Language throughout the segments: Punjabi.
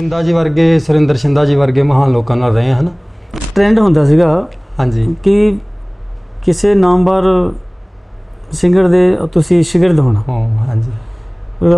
ਸ਼ਿੰਦਾ ਜੀ ਵਰਗੇ ਸੁਰਿੰਦਰ ਸ਼ਿੰਦਾ ਜੀ ਵਰਗੇ ਮਹਾਨ ਲੋਕਾਂ ਨਾਲ ਰਹੇ ਹਨ? ਟ੍ਰੈਂਡ ਹੁੰਦਾ ਸੀਗਾ ਹਾਂਜੀ। ਕਿ ਕਿਸੇ ਨਾਮਵਰ ਸਿੰਗਰ ਦੇ ਤੁਸੀਂ ਸ਼ਾਗਿਰਦ ਹੋਣਾ। ਹਾਂ ਹਾਂਜੀ।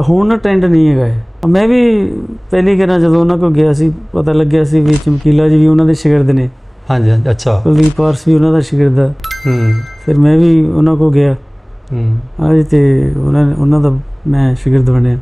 ਹੁਣ ਟ੍ਰੈਂਡ ਨਹੀਂ ਹੈਗਾ ਇਹ। ਮੈਂ ਵੀ ਪਹਿਲੀ ਵਾਰ ਜਦੋਂ ਉਹਨਾਂ ਕੋਲ ਗਿਆ ਸੀ ਪਤਾ ਲੱਗਿਆ ਸੀ ਵੀ ਚਮਕੀਲਾ ਜੀ ਵੀ ਉਹਨਾਂ ਦੇ ਸ਼ਾਗਿਰਦ ਨੇ। ਹਾਂਜੀ ਹਾਂਜੀ, ਅੱਛਾ। ਕੁਲਦੀਪ ਪਾਰਸ ਵੀ ਉਹਨਾਂ ਦਾ ਸ਼ਾਗਿਰਦ ਆ। ਹੂੰ। ਫਿਰ ਮੈਂ ਵੀ ਉਹਨਾਂ ਕੋਲ ਗਿਆ। ਹੂੰ। ਅੱਜ ਤੇ ਉਹਨਾਂ ਉਹਨਾਂ ਦਾ ਮੈਂ ਸ਼ਾਗਿਰਦ ਬਣਿਆ।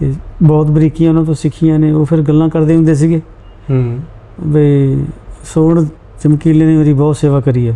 ਤੇ ਬਹੁਤ ਬਰੀਕੀਆਂ ਉਹਨਾਂ ਤੋਂ ਸਿੱਖੀਆਂ ਨੇ ਉਹ ਫਿਰ ਗੱਲਾਂ ਕਰਦੇ ਹੁੰਦੇ ਸੀਗੇ। ਹੂੰ। ਵੀ ਸੋਹਣ ਚਮਕੀਲੇ ਨੇ ਮੇਰੀ ਬਹੁਤ ਸੇਵਾ ਕਰੀ ਆ।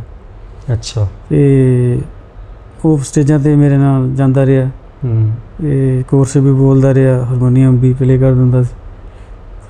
ਅੱਛਾ। ਤੇ ਉਹ ਸਟੇਜਾਂ ਤੇ ਮੇਰੇ ਨਾਲ ਜਾਂਦਾ ਰਿਹਾ। ਹੂੰ। ਤੇ ਕੋਰਸ ਵੀ ਬੋਲਦਾ ਰਿਹਾ ਹਾਰਮੋਨੀਅਮ ਵੀ ਪਲੇ ਕਰ ਦਿੰਦਾ ਸੀ।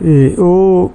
ਤੇ ਉਹ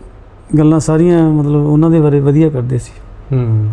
ਗੱਲਾਂ ਸਾਰੀਆਂ ਮਤਲਬ ਉਹਨਾਂ ਦੇ ਬਾਰੇ ਵਧੀਆ ਕਰਦੇ ਸੀ। ਹੂੰ।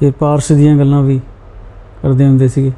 ਤੇ ਪਾਰਸ ਦੀਆਂ ਗੱਲਾਂ ਵੀ ਕਰਦੇ ਹੁੰਦੇ ਸੀਗੇ।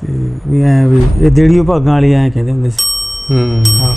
ਤੇ ਵੀ ਐ ਵੀ ਇਹ ਦੇੜੀਓ ਭਾਗਾਂ ਵਾਲੀ ਐ ਕਹਿੰਦੇ ਹੁੰਦੇ ਸੀ। ਹੂੰ ਹਾਂ